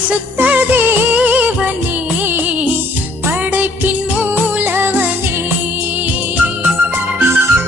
பரிசுத்த தேவனே படைப்பின் மூலவனே.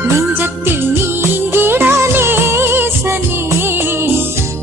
நெஞ்சத்தில் நீங்கிட நேசனே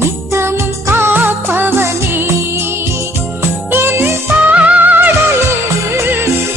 நித்தமும் காப்பவனே. என் பாடலின்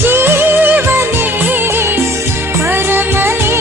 ஜீவனே பரமனே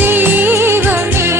தேவனே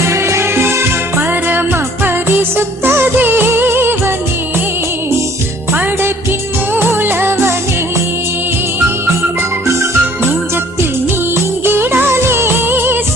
பரம பரிசுத்த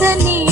ganito